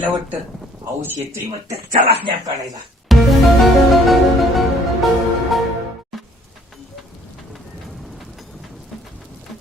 काढल्या वाटतं पाऊस येतोय वाटतं चला स्नॅप काढायला.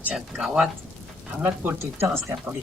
च्या गावात अंगात पडतोय चला स्नॅप काढी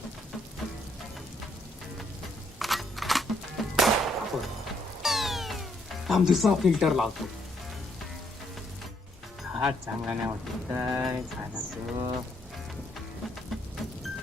दुसरा फिल्टर लावतो. हा चांगला नाही वाटत. काय झाला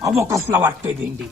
अबो कसला वाटतोय भेंडी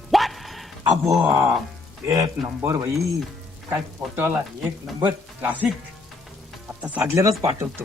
अबो. एक नंबर भाई काय फोटोला एक नंबर ग्राफिक आता साधल्यानंच पाठवतो.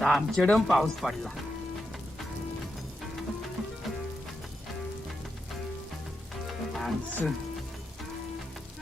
रामचेडम पाऊस पडला. मान्सून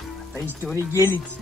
आता ही स्टोरी गेलीच.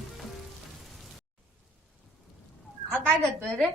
हा काय करतोय रे?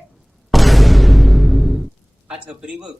हा छपरी बघ.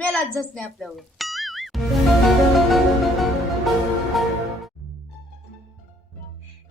मेलाच जसने आपल्यावर.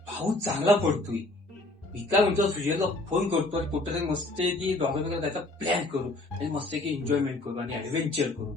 पाऊस चांगला पडतोय. मी काय म्हणतो सूर्याला फोन करतो आणि कुठेतरी मस्त की डॉक्टर जायचा प्लॅन करू आणि मस्त की एन्जॉयमेंट करू आणि ऍडव्हेंचर करू.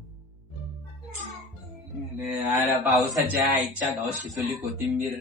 अरे पावसाच्या आईच्या गावात शिजवली कोथिंबीर.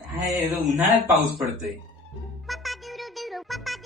काय रे, उन्हाळ्यात पाऊस पडतोय.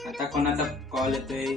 आता कोणाचा कॉल येतोय?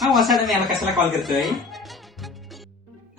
हा वसाडा मी याला कशाला कॉल करतोय?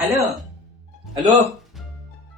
हॅलो हॅलो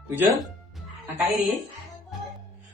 तुझ्या हा, काय रे?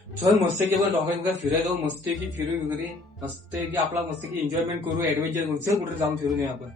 चल मस्त की डॉक्टर वगैरे फिरायला जाऊ मस्त की फिरू वगैरे मस्त की आपला मस्त की एन्जॉयमेंट करू ऍडव्हेंचर करू चल कुठे जाऊन फिरून येऊ आपण.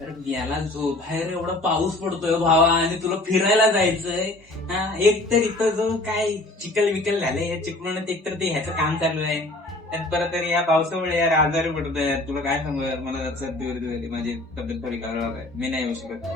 अरे याला जो बाहेर एवढा पाऊस पडतोय भावा आणि तुला फिरायला जायचंय. हा एक तर इथं जो काय चिकल विकल झालंय या चिकलून एक तर ते ह्याचं काम चालू आहे. त्यात परत तर या पावसामुळे यार आजारी पडतोय यार. तुला काय सांगू यार मला सर्दी वर्दी झाली माझी तब्येत थोडी खराब आहे. मी नाही येऊ शकत.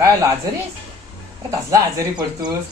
काय आला, आजारी? अरे कसला आजारी पडतोस?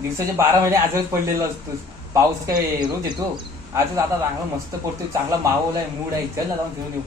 दिवसाचे बारा महिने आजारी पडलेला असतोस. पाऊस काय रोज येतो? आजच आता चांगला मस्त पडतोय चांगला माहोल आहे मूड आहे. चल ना जाऊन फिरून येऊ.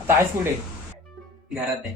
आता आहेस कुठे? घरात आहे.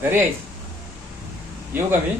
घरी आहेस? येऊ का मी?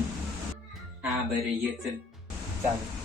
हा बरं ये चल. चालेल.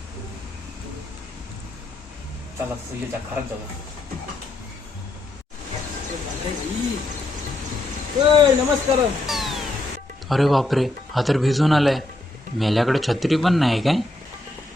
चला सुयेच्या घरात जाऊ. नमस्कार. अरे बापरे हा तर भिजून आलाय. मेल्याकडे छत्री पण नाही काय?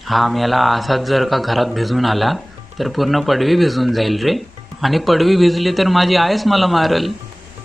हा मेला असाच जर का घरात भिजून आला तर पूर्ण पडवी भिजून जाईल रे. आणि पडवी भिजली तर माझी आईच मला मारल.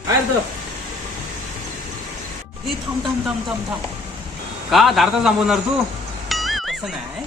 काय तर ए, थांब थांब थांब थांब थांब. का दारता थांबवणार तू? असं नाही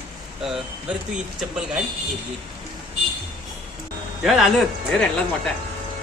बरं तू एक चप्पल काढ घे, घे. हे झालं. हे राहिला मोठा.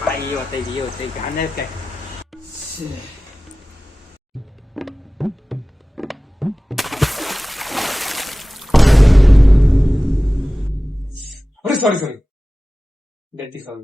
आई होते हे काय? सॉरी सॉरी सॉरी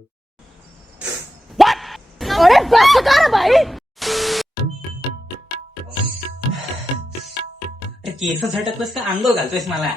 अरे केस झटकलंस का? अंघोळ घालतोयस मला.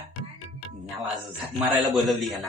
झक मारायला बोलवली याला.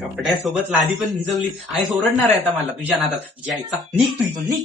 कपड्यासोबत लादी पण भिजवली आई ओरडणार आहे आता मला. तुझ्या नादात. तुझ्या आईचा निघ तू इथून निघ.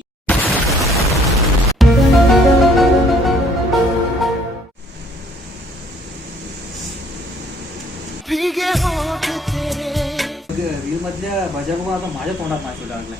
रील मधल्या बघून आता माझ्या तोंडात नाचू लागलाय.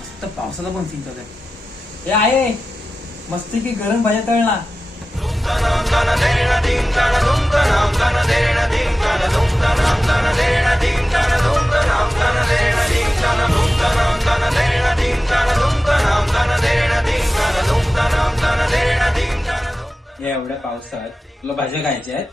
मस्त पावसाला पण सीन आहे. हे आहे. मस्ती की गरम भाज्या तळणार. या एवढ्या पावसात तुला भाज्या खायच्या आहेत?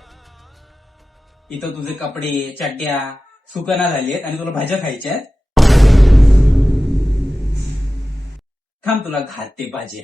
इथं तुझे कपडे चड्ड्या सुकना झाली आहेत आणि तुला भाज्या खायच्या आहेत. थांब तुला घालते भाज्या.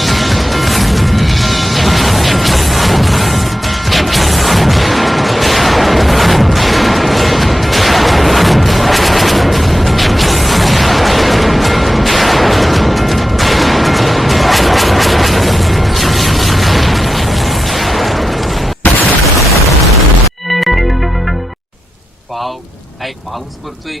पाव काय पाऊस पडतोय?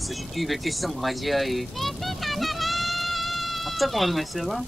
सुट्टी वेटेशन माझी आहे. आता कोणाला मेसेज हा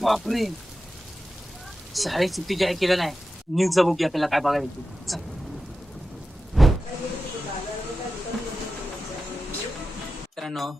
बापरे. शाळेत सुट्टी जाहीर केलं नाही न्यूज न्यूजचा की आपल्याला काय बघायला मित्रांनो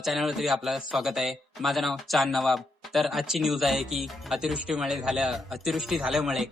चॅनलवर तरी आपलं स्वागत आहे. माझं नाव चान नवाब. तर आजची न्यूज आहे की अतिवृष्टीमुळे झाल्या अतिवृष्टी झाल्यामुळे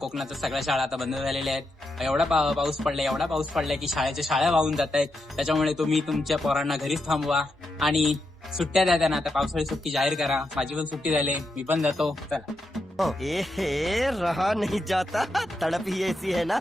कोकणाच्या सगळ्या शाळा आता बंद झालेल्या आहेत. एवढा पा- पाऊस पडलाय एवढा पाऊस पडलाय की शाळेच्या शाळा वाहून जात आहेत. त्याच्यामुळे तुम्ही तुमच्या पोरांना घरीच थांबवा आणि सुट्ट्या द्या त्यांना. आता पावसाळी सुट्टी जाहीर करा. माझी पण सुट्टी झाली मी पण जातो. चला. ए हे रहा नहीं जाता. तड़प ही ऐसी है ना.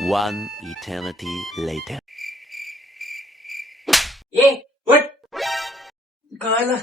One eternity later. ए उठ! कळलं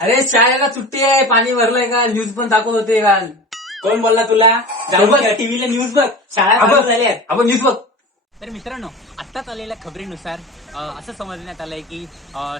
अरे शाळेला सुट्टी आहे? पाणी भरलंय का? न्यूज पण दाखवत होते काल. कोण बोलला तुला. टीव्हीला न्यूज बघ. शाळा आपण- चालू झाल्या आहेत. आपण न्यूज बघ. तर मित्रांनो आत्ताच आलेल्या खबरीनुसार असं समजण्यात आलंय की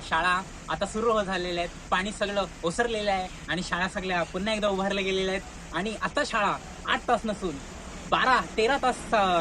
शाळा आता सुरू हो झालेल्या आहेत. पाणी सगळं ओसरलेलं आहे आणि शाळा सगळ्या पुन्हा एकदा उभारल्या गेलेल्या आहेत. आणि आता शाळा आठ तास नसून बारा तेरा तास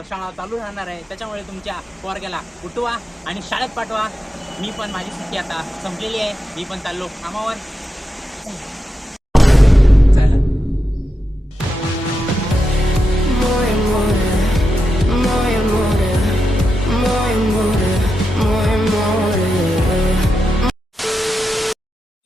शाळा चालू राहणार आहे. त्याच्यामुळे तुमच्या पोरग्याला उठवा आणि शाळेत पाठवा. मी पण माझी सुट्टी आता संपलेली आहे. मी पण चाललो कामावर.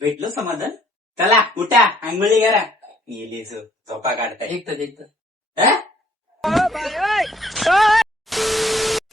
भेटलो समाधान? चला उठा आंघोळी करा. गेली झोपा काढताय. एकच एकच हा?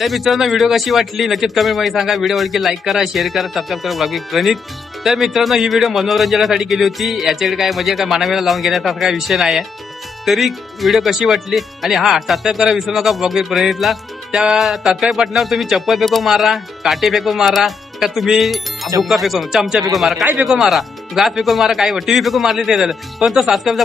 तर मित्रांनो व्हिडिओ कशी वाटली? नक्कीच कमेंटमध्ये सांगा. व्हिडिओ वरती लाईक करा शेअर करा सबस्क्राईब करा ब्लॉगिंग प्रणित तर मित्रांनो ही व्हिडिओ मनोरंजनासाठी केली होती. याच्याकडे काय म्हणजे काय मानवीला लावून घेण्याचा काय विषय नाही आहे तरी व्हिडिओ कशी वाटली? आणि हा सबस्क्राईब करा विसरू नका ब्लॉगिंग प्रणितला. त्या तत्काळ बटनावर तुम्ही चप्पल फेको मारा काटे फेको मारा का तुम्ही बुक्का फेको चमचा फेको मारा काय फेको मारा? घास फेको मारा काय टीव्ही फेको मारली ते झालं. पण तो सबस्क्राईबचा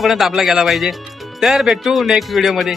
बटन दाबला गेला पाहिजे. तर भेटू नेक्स्ट व्हिडिओमध्ये